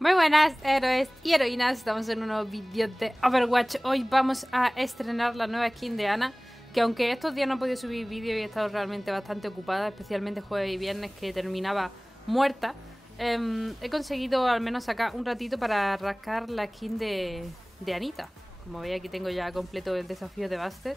Muy buenas héroes y heroínas, estamos en un nuevo vídeo de Overwatch. Hoy vamos a estrenar la nueva skin de Ana Que aunque estos días no he podido subir vídeo y he estado realmente bastante ocupada Especialmente jueves y viernes que terminaba muerta eh, He conseguido al menos sacar un ratito para rascar la skin de, de Anita. Como veis aquí tengo ya completo el desafío de Buster.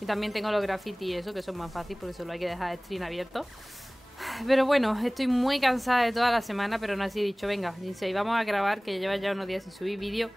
Y también tengo los graffiti y eso que son más fáciles porque solo hay que dejar el stream abierto pero bueno, estoy muy cansada de toda la semana, pero no así he dicho, venga, Jinsei, vamos a grabar, que lleva ya unos días sin subir vídeo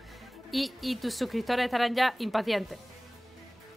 y, y, tus suscriptores estarán ya impacientes.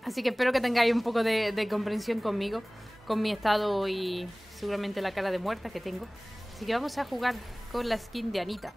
Así que espero que tengáis un poco de, comprensión conmigo, con mi estado y seguramente la cara de muerta que tengo. Así que vamos a jugar con la skin de Anita.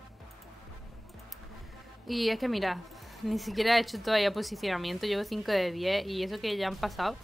Y es que mira, ni siquiera he hecho todavía posicionamiento, llevo 5 de 10 y eso que ya han pasado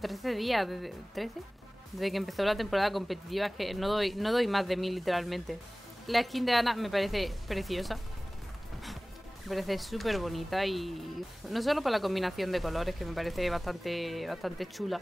13 mm, días, 13 desde que empezó la temporada competitiva es que no doy, no doy más de mí literalmente. La skin de Ana me parece preciosa. Me parece súper bonita y no solo por la combinación de colores que me parece bastante, bastante chula.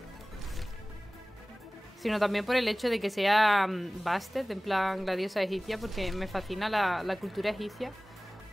Sino también por el hecho de que sea um, Bastet, en plan la diosa egipcia, porque me fascina la, la cultura egipcia.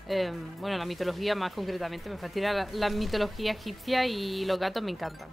Eh, bueno, la mitología más concretamente, me fascina la, la mitología egipcia y los gatos me encantan.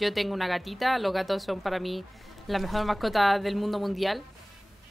Yo tengo una gatita, los gatos son para mí la mejor mascota del mundo mundial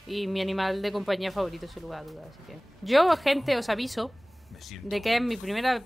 y mi animal de compañía favorito, sin lugar a dudas. Así que yo, gente, os aviso de que es mi primera,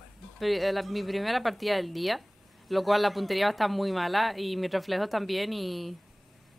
mi primera partida del día, lo cual la puntería va a estar muy mala y mis reflejos también y,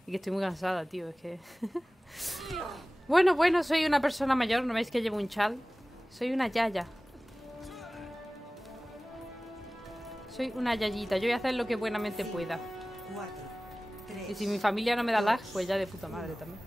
y que estoy muy cansada, tío. Es que... bueno, bueno, soy una persona mayor, ¿no veis que llevo un chal? Soy una yaya. Soy una yayita, yo voy a hacer lo que buenamente pueda. Y si mi familia no me da lag, pues ya de puta madre también.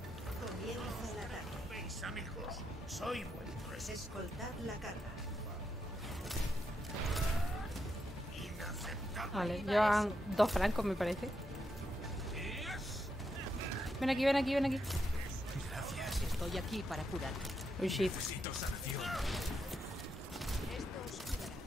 Vale, llevan dos francos me parece. Ven aquí, ven aquí, ven aquí. Estoy aquí para curarte. Uy, shit.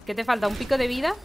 ¿Qué te falta? ¿Un pico de vida?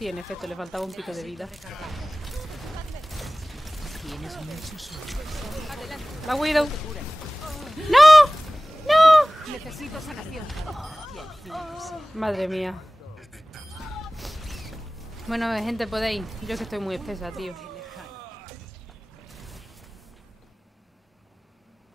Sí, en efecto, le faltaba un pico de vida. La Widow. ¡No! ¡No! Necesito sanación. Madre mía. Bueno, gente, podéis. Yo que estoy muy espesa, tío.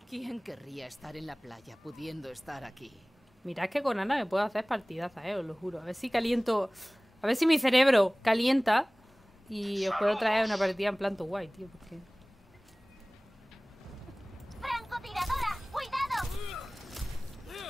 ¿Quién querría estar en la playa pudiendo estar aquí? Mirad que con Ana me puedo hacer partidaza, eh, os lo juro. A ver si caliento a ver si mi cerebro calienta y os puedo traer una partida en planto guay, tío, porque... ¡Francotiradora! ¡Cuidado!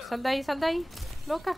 Sal de ahí, sal de ahí, loca.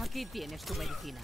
Aquí tienes tu medicina.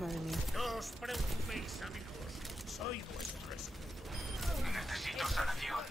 Madre mía. No os preocupéis, amigos. Soy vuestro escudo. Necesito sanación.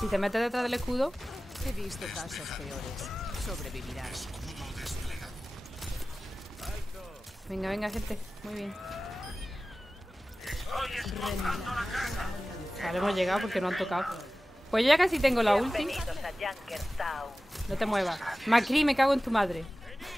Si te metes detrás del escudo... He visto casos peores. Sobrevivirás. Venga, venga, gente. Muy bien. Vale, hemos llegado porque no han tocado. Pues yo ya casi tengo la ulti. No te muevas. Macri, me cago en tu madre.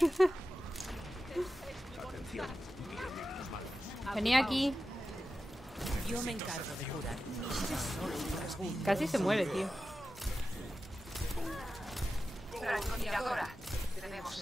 Venía aquí. Casi se muere, tío.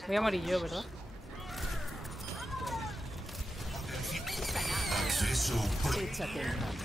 Voy a morir yo, ¿verdad?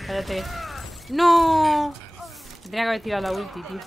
Cállate. ¡No! Tenía que haber tirado la ulti, tío.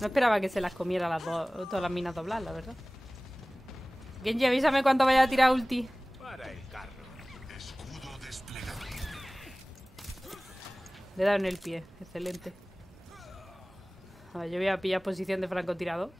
No esperaba que se las comiera las dos, todas las minas dobladas, la verdad. Genji, avísame cuando vaya a tirar ulti. Le he dado en el pie. Excelente. A ver, yo voy a pillar posición de francotirador.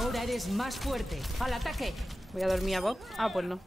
Ahora eres más fuerte. ¡Al ataque! Voy a dormir a Bob. Ah, pues no.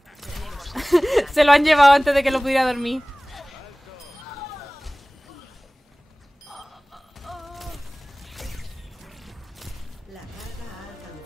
Se lo han llevado antes de que lo pudiera dormir.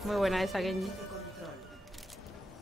Muy buena esa Genji.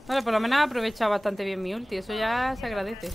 Vale, por lo menos ha aprovechado bastante bien mi ulti. Eso ya se agradece.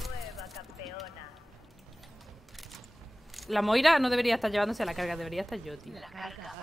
La Moira no debería estar llevándose la carga. Debería estar yo, tío.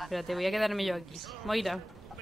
Espérate, voy a quedarme yo aquí. Moira.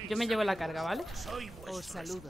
Yo me llevo la carga, ¿vale? Os saludo.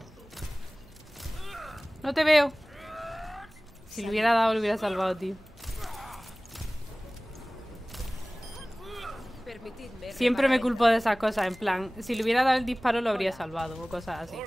No te veo. Si le hubiera dado, lo hubiera salvado, tío. Permitidme. Siempre me culpo de esas cosas, en plan, si le hubiera dado el disparo lo habría salvado o cosas así.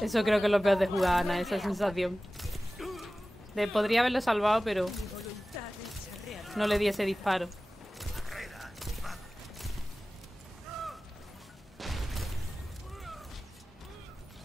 Eso creo que es lo peor de jugar a Ana, esa sensación. De podría haberlo salvado, pero no le di ese disparo.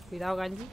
Cuidado, Ganji.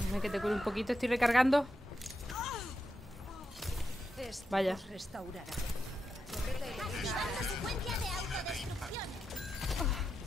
Déjame que te cure un poquito, estoy recargando. Vaya.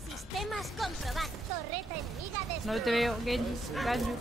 Sistemas comprobar. Torreta enemiga No te veo, Genji. Ganju.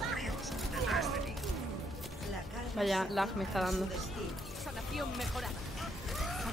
Vaya, lag me está dando. Sanación mejorada.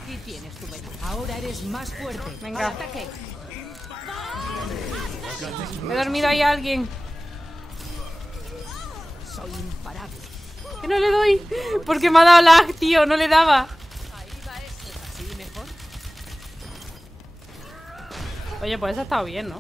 Aquí tienes tu menú. Ahora eres más fuerte. Venga. Ataque. He dormido ahí a alguien. Soy imparable. Que no le doy. Porque me ha dado lag, tío. No le daba. ¿Así mejor? Oye, pues eso ha estado bien, ¿no?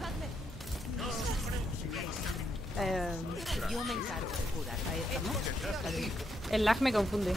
Eh, me estamos. el lag me confunde.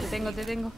Te tengo, te tengo.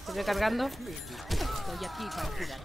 Estoy recargando. Estoy aquí para curar.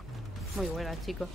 Muy buena, chicos.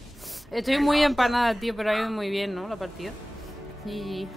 Estoy muy empanada, tío, pero ha ido muy bien, ¿no? La partida. Y...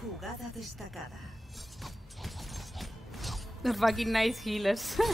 Jugada destacada. The fucking nice healers.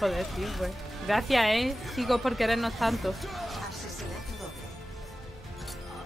Joder, tío, pues. Gracias, eh, chicos, por querernos tanto.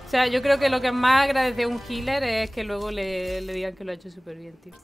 O sea, yo creo que lo que más agradece a un healer es que luego le, digan que lo ha hecho súper bien, tío.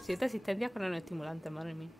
Siete asistencias con el estimulante, madre mía.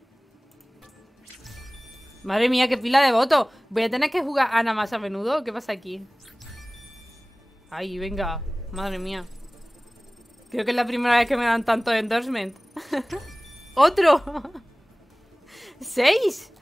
Madre mía, qué pila de votos. Voy a tener que jugar Ana más a menudo. ¿Qué pasa aquí? Ay, venga. Madre mía. Creo que es la primera vez que me dan tanto endorsement. ¡Otro! ¡Seis!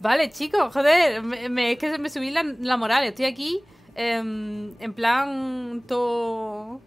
Vale, chicos, joder. me- me- es que me subí la, la moral. Estoy aquí em, en plan to,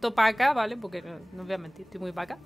to paca, ¿vale? Porque no, no os voy a mentir, estoy muy paca.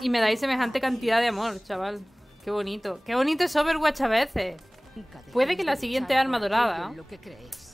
Y me dais semejante cantidad de amor, chaval. Qué bonito. Qué bonito es Overwatch a veces. Puede que la siguiente arma dorada-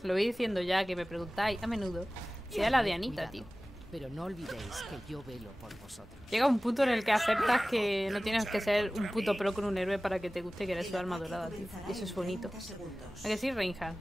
Lo voy diciendo ya, que me preguntáis a menudo. Sea la de Anita, tío. Pero no olvidéis que yo velo por vosotros. Llega un punto en el que aceptas que no tienes que ser un puto pro con un héroe para que te guste que eres su arma dorada, tío. Y eso es bonito. 30 segundos. ¿A que sí, Reinhardt?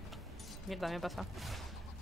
Mierda, me he pasado.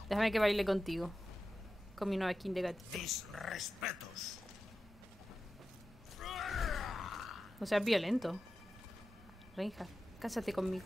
Déjame que baile contigo. Con mi nueva skin de gatito. Mis respetos. No seas violento. Reinhardt, cásate conmigo.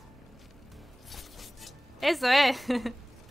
Eso es.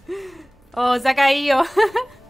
oh, se ha caído.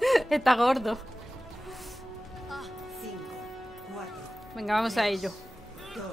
Está gordo. 5, 4, Venga, vamos a ello. 2,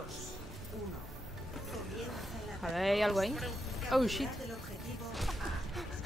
1. Comienza el A ver, ¿hay algo ahí? Oh, shit.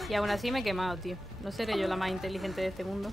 Y aún así me he quemado, tío. No seré yo la más inteligente de este mundo.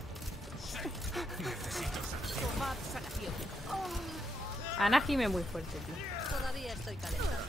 Ana gime muy fuerte, tío. Todavía estoy calentado.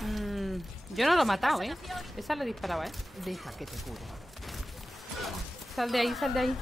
Mm, yo no lo he matado, ¿eh? Esa le disparaba, ¿eh? Deja que te cure. Sal de ahí, sal de ahí.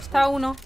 Está uno.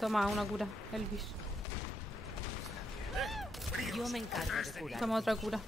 Toma, una cura. Elvis. Yo me encargo de curar. Toma otra cura.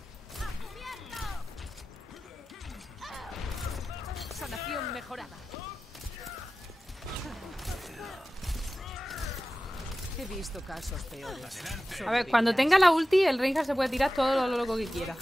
Sanación mejorada. He visto casos peores. A ver, cuando tenga la ulti, el Reinhardt se puede tirar todo lo loco que quiera.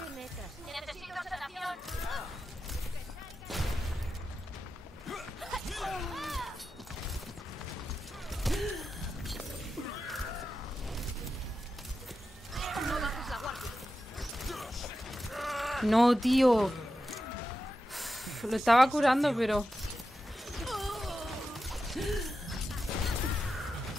No, tío. Uf, Lo estaba curando, pero...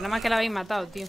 Nada más que la habéis matado, tío.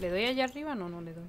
¿Le doy allá arriba? No, no le doy.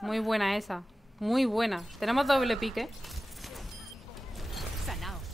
Muy buena esa. Muy buena. Tenemos doble pique.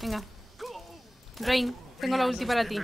Venga. Rain, tengo la ulti para ti.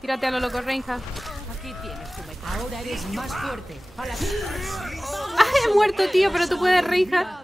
Tírate a lo loco, Reinhardt. Aquí tienes tu meta. Ahora eres más fuerte. ¡Ah, he muerto, tío! Pero tú puedes, fuerza.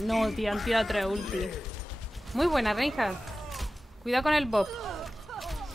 No, tío, han tirado tres ulti. Muy buena, Reinhardt. Cuidado con el Bob.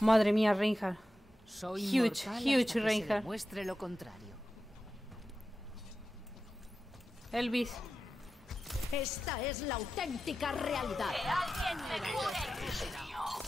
Madre mía, Reinhardt. Soy Huge, huge, que Reinhardt. demuestre lo contrario. Elvis. Esta es la auténtica realidad.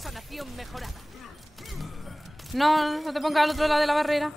Sanación mejorada. No, no te pongas al otro lado de la barrera.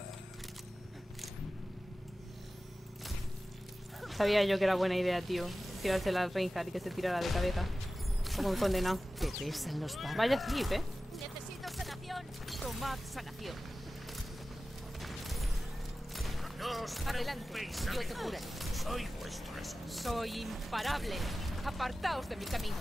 Sabía yo que era buena idea, tío. Tirársela al Reinhardt y que se tirara de cabeza. Como un condenado. Te pesan los párpados. Vaya flip, ¿eh? Necesito sanación. Tomad sanación. No os Adelante, yo te curaré. Soy vuestro escudo. Soy imparable. Apartaos de mi camino.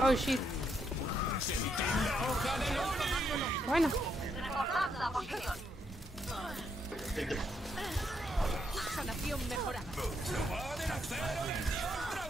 Oh, shit. Bueno.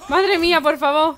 Madre mía, por favor.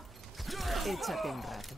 Échate un rato.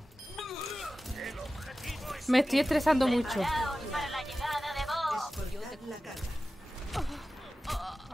Me estoy estresando mucho.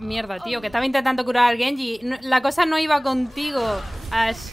Mierda, tío, que estaba intentando curar al Genji. No- la cosa no iba contigo, Ash.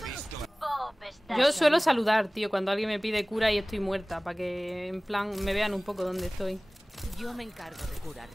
Yo suelo saludar, tío, cuando alguien me pide cura y estoy muerta, para que en plan me vean un poco dónde estoy. Yo me encargo de curarte.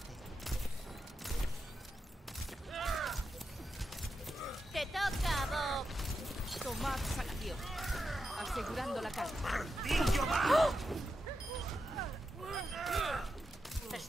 Te toca, Bob. Asegurando la carga.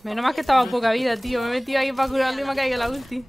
Menos mal que estaba en poca vida, tío. Me he metido ahí para curarlo y me ha caído la ulti.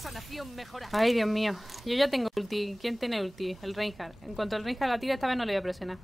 Sanación mejorada. Ay, Dios mío. Yo ya tengo ulti. ¿Quién tiene ulti? El Reinhardt. En cuanto el Reinhardt la tire, esta vez no le voy a presionar.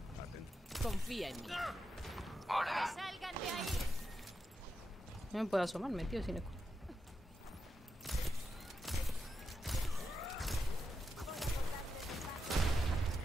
Confía en mí. No me puedo asomarme, tío, sin escudo.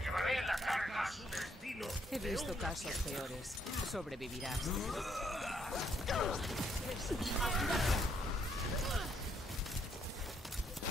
Llevaré la carga a su destino. He visto casos peores. Sobrevivirás.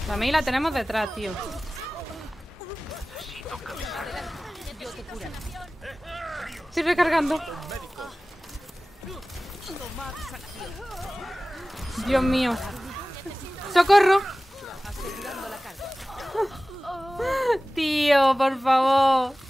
La Mei la tenemos detrás, tío. Estoy recargando. Dios mío. ¡Socorro! Tío, por favor.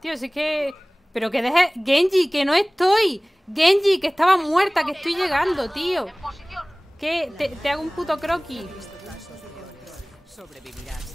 Tío, si es que... Pero que deje... Genji, que no estoy. Genji, que estaba muerta, que estoy llegando, tío. ¿Qué? Te, te hago un puto croquis. Sobrevivirás.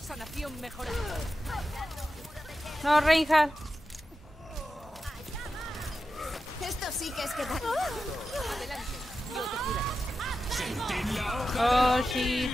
Sanación mejorada. No, Reinhardt. Esto sí que es que Adelante. Yo te curaré. Oh, sí.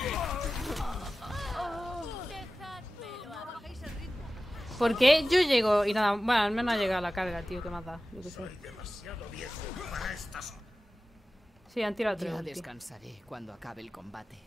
¿Por qué yo llego y nada? Bueno, al menos ha llegado la carga, tío. ¿Qué más da? Yo sé. Soy demasiado viejo para estas Sí, han tirado tres Ya ulti. descansaré cuando acabe el combate.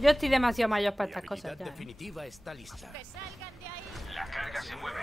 Yo estoy demasiado mayor para Mi estas cosas ya. ¿eh? definitiva está lista. Que salgan de ahí. La carga se mueve.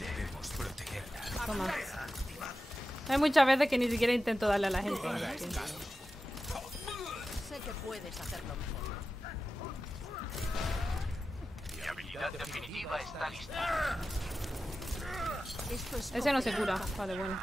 Debemos protegerla. Toma. Hay muchas veces que ni siquiera intento darle a la gente. Sé que puedes hacerlo mejor. Mi habilidad definitiva está lista. Esto es Ese no se cura. Vale, bueno.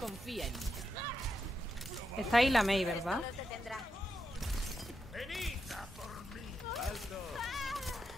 Confía en mí. Está ahí la Mei, ¿verdad?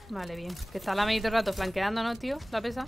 Vale, bien. Que está la Mei todo el rato flanqueando, ¿no, tío? La pesa.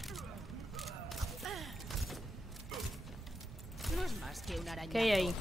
No es más que una araña. ¿Qué hay ahí?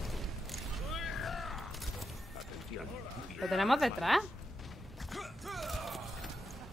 ¿Lo tenemos detrás?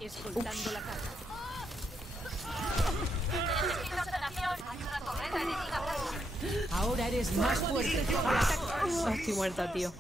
Escoltando la carga. Necesito sanación. Ahora eres más fuerte. Oh, estoy muerta, tío.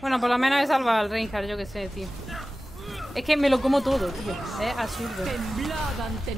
Bueno, por lo menos he salvado al Reinhardt, yo que sé, tío. Es que me lo como todo, tío. Es absurdo. Ante.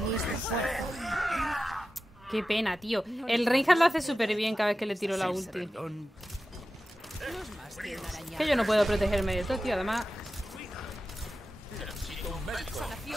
Qué pena, tío. El Reinhardt lo hace súper bien cada vez que le tiro la ulti. Es que yo no puedo protegerme de todo, tío. Además,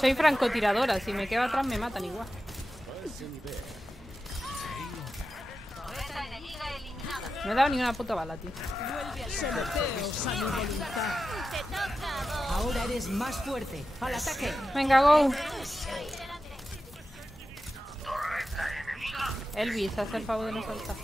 soy francotiradora. Si me quedo atrás me matan igual. No he dado ni una puta bala, tío. Ahora eres más fuerte. Al ataque. Venga, go. Elvis, haz el favor de no saltar.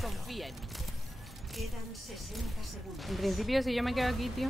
Confía en mí. Quedan 60 segundos. En principio, si yo me quedo aquí, tío.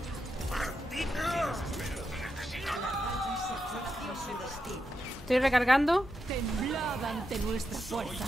Estoy recargando. Temblad ante nuestra fuerza.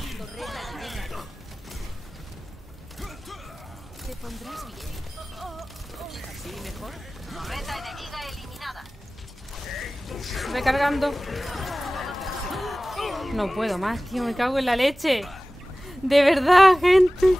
Te pondrás bien. ¿Así mejor? Recargando. No puedo más, tío. Me cago en la leche. De verdad, gente.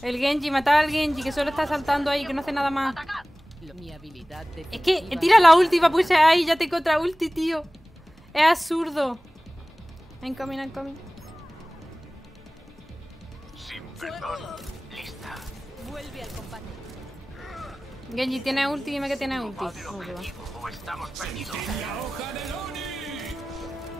Quedan 30 segundos. El Genji, matar al Genji que solo está saltando ahí, que no hace nada más. Lo- Mi habilidad Es que definitiva tira la ulti para puse ahí, ya tengo otra ulti, tío. Es absurdo. Incoming. Sin perdón. Lista. Vuelve al combate. Genji, ¿tiene ulti? Dime que tiene ulti. No, o estamos perdidos.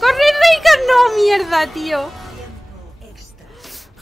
¡Corre, Reikar! ¡No, mierda, tío!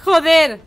¡Joder!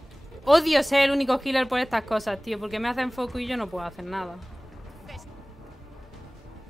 Odio ser el único healer por estas cosas, tío. Porque me hacen foco y yo no puedo hacer nada.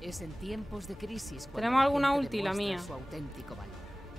Es en tiempos de crisis. ¿Tenemos alguna ulti, la mía? Su auténtico valor.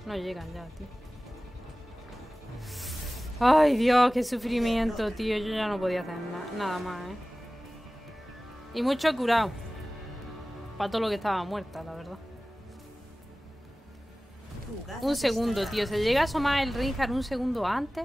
No llegan ya, tío. Ay, Dios, qué sufrimiento, tío. Yo ya no podía hacer na- nada más, ¿eh? Y mucho he curado. Para todo lo que estaba muerta, la verdad. Un segundo, tío. Se llega a asomar el Reinhardt un segundo antes.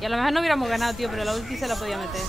Y a lo mejor no hubiéramos ganado, tío, pero la ulti se la podía meter.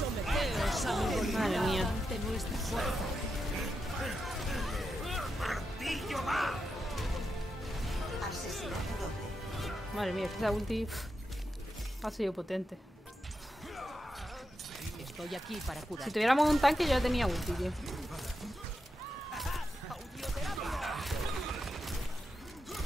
Madre mía. Madre mía, esa ulti pff, ha sido potente. Estoy aquí para curar. Si tuviéramos un tanque, yo ya tenía ulti, tío.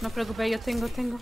No os preocupéis, os tengo, os tengo.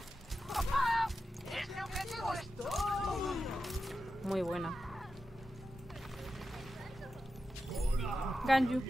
Muy buena. Ganju.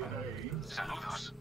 Saludos.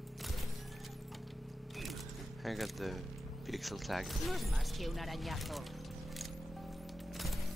I got the pixel tag. No es más que un arañazo.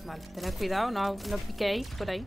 Vale, tened cuidado, no, no piquéis por ahí.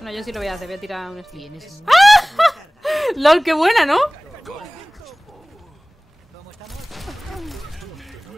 Bueno, yo sí lo voy a hacer, voy a tirar un steel. Tienes ¡Lol, qué buena, ¿no?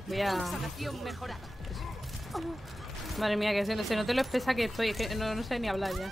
Voy a... Madre mía, que se, no- se note lo espesa que estoy, es que no, no sé ni hablar ya.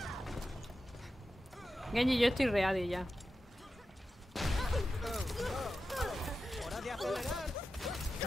Genji, yo estoy ready ya.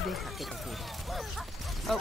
Deja que te cure. Oh.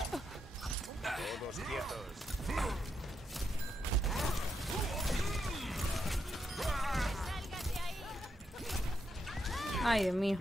Ay, Dios mío.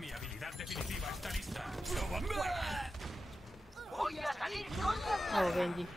Oh, Genji.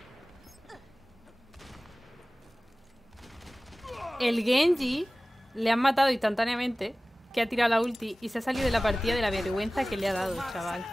El Genji le han matado instantáneamente, que ha tirado la ulti y se ha salido de la partida de la vergüenza que le ha dado, chaval.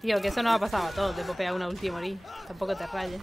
Tío, que eso nos ha pasado a todos, de popear una ulti y morir. Tampoco te rayes.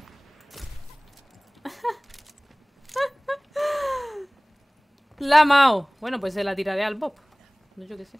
La Mao. Bueno, pues se la tiraré al Bob. No, yo qué sé.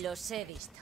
Los he visto.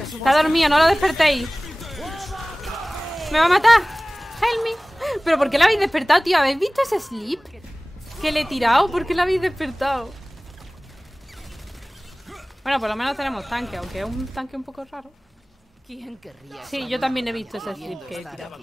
Está dormido, no lo despertéis. Me va a matar. Help me. Pero ¿por qué la habéis despertado, tío? ¿Habéis visto ese sleep? Que le he tirado. ¿Por qué la habéis despertado? Bueno, por lo menos tenemos tanque, aunque es un tanque un poco raro. Sí, yo también he visto ese sleep que he tirado.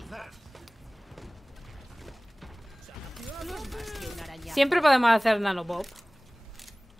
Siempre podemos hacer nanobob.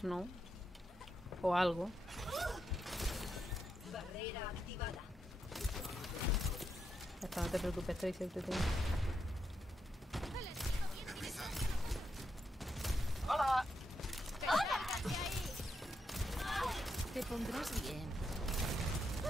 ¿No? O algo. Barrera activada. Ya está, no te preocupes, estoy siempre tengo. Te pondrás bien.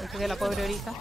Estoy de la pobre ahorita.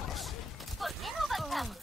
¿Dónde está Bob?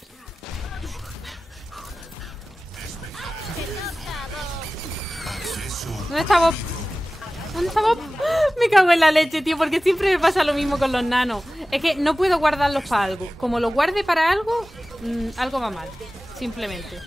¿Dónde está Bob? Me cago en la leche, tío, porque siempre me pasa lo mismo con los nanos. Es que no puedo guardarlos para algo. Como lo guarde para algo, mm, algo va mal. Simplemente.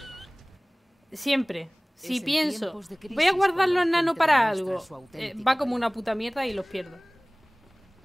Siempre. Si Es pienso, voy a guardar los nanos para algo, eh, va como una puta mierda y los pierdo.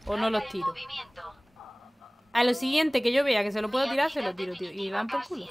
O no los tiro. A lo siguiente que yo vea que se lo puedo tirar, se lo tiro, tío. Y dan por culo.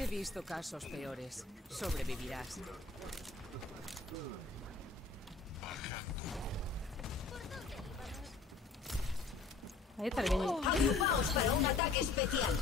He visto casos peores. Sobrevivirás. Ahí está el. Agrupaos para un ataque especial.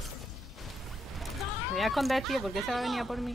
Me voy a esconder, tío, porque se va a venir a por mí.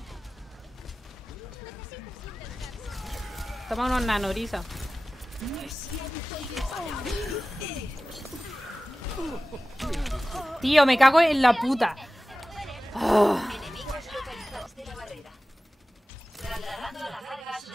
Toma unos nanorisa. Tío, me cago en la puta.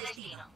Destino.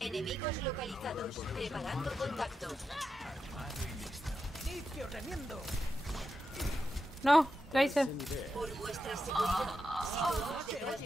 Enemigos localizados. Preparando contacto. No, Tracer.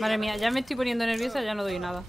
Madre mía, ya me estoy poniendo nerviosa, ya no doy nada.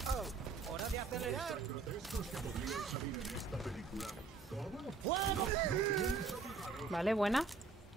Vale, buena.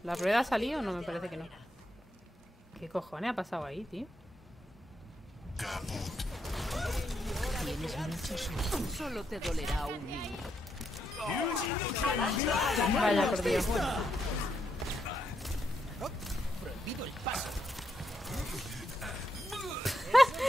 ¿La rueda ha salido no? Me parece que no. ¿Qué cojones ha pasado ahí, tío? Solo te dolerá un minuto. Vaya, por Dios.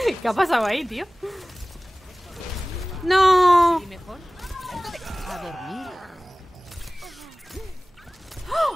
¿Qué ha pasado ahí, tío? ¡No! Dormir.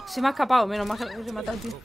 Se me ha escapado, menos mal que se me ha matado, tío.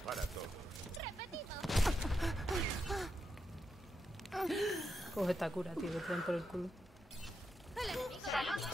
Coge esta cura, tío, que te por el culo.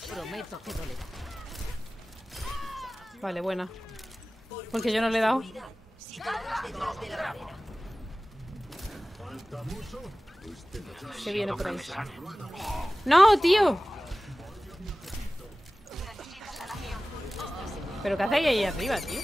Prometo que dolerá. Vale, buena. Porque yo no le he dado. Que viene por ahí. ¡No, tío! ¿Pero qué hacéis ahí arriba, tío?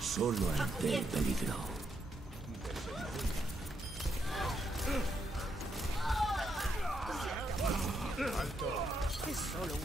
Solo ante el peligro.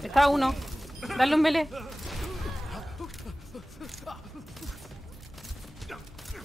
Está uno. Dale un melee.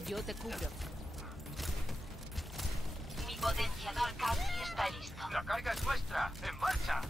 Yo te cubro. Mi potenciador casi está listo. La carga es nuestra. ¡En marcha!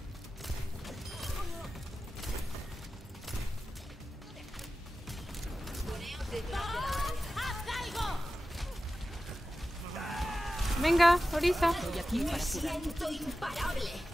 Venga, Orisa. Estoy aquí para curar. Siento imparable.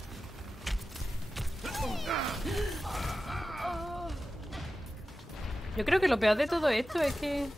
Yo creo que lo peor de todo esto es que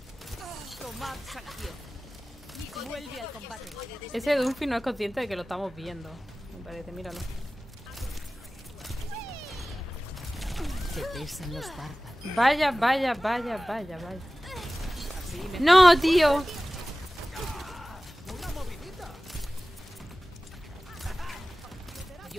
ese Dunphy no es consciente de que lo estamos viendo. Me parece, míralo. Pesan los. Vaya, vaya, vaya, vaya, vaya. ¡No, tío!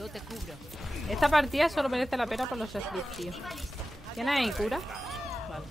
Yo te cubro. Esta partida solo merece la pena por los splits, tío. ¿Tienes ahí cura? Vale.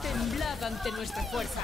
Temblad ante nuestra fuerza.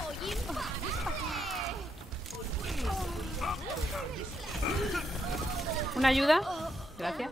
¿Una ayuda? Gracias.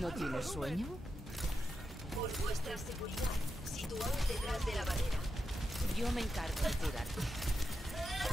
¿No tienes sueño? Por vuestra seguridad. Situaos detrás de la barrera. Yo me encargo de curarte.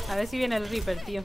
A ver si viene el Reaper, tío.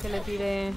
Que le tire...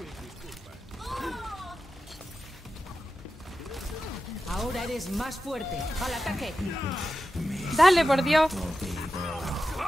Ahora eres más fuerte. ¡Al ataque! ¡Dale, por Dios!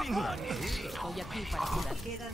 Estoy aquí para curar. Quedan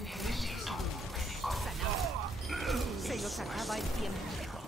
Se nos acaba el tiempo.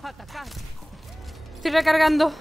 ¡Atacad! Estoy recargando.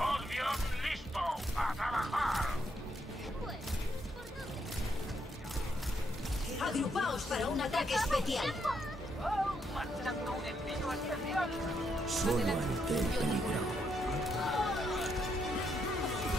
¡Orbión listo! ¡A trabajar! Agrupaos para un ataque especial. Solo ante el peligro.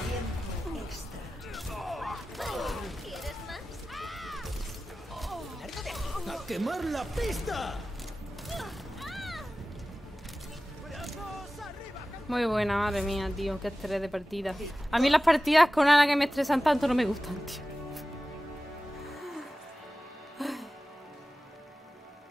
Tiempo extra. ¡A quemar la pista! Muy buena, madre mía, tío. Qué estrés de partida. A mí las partidas con Ana que me estresan tanto no me gustan, tío.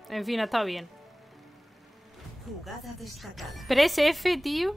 En fin, ha estado bien. Jugada destacada. Press F, tío.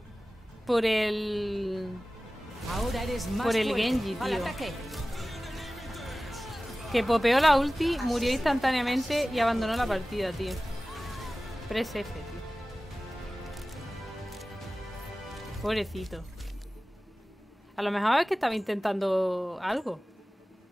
Por el... Ahora eres más Por el fuerte. Genji, tío. Que popeó la ulti, murió instantáneamente y abandonó la partida, tío. Press F, tío. Pobrecito. A lo mejor es que estaba intentando algo.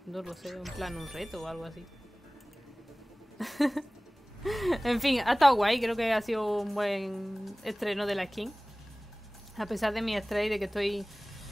No lo sé, en plan un reto o algo así. en fin, ha estado guay. Creo que ha sido un buen estreno de la skin. A pesar de mi estrés y de que estoy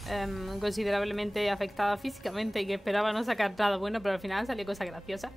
em, considerablemente afectada físicamente y que esperaba no sacar nada bueno, pero al final salió cosa graciosa.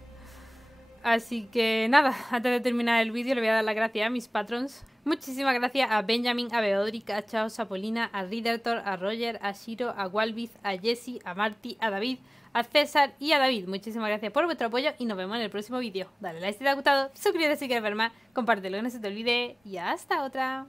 Así que nada, antes de terminar el vídeo le voy a dar las gracias a mis patrons. Muchísimas gracias a Benjamin, a Beodric, a Chaos, a Polina, a Ridertor, a Roger, a Shiro, a Walvis, a Jesse, a Marty, a David, a César y a David. Muchísimas gracias por vuestro apoyo y nos vemos en el próximo vídeo. Dale like si te ha gustado, suscríbete si quieres ver más, compártelo, que no se te olvide y hasta otra.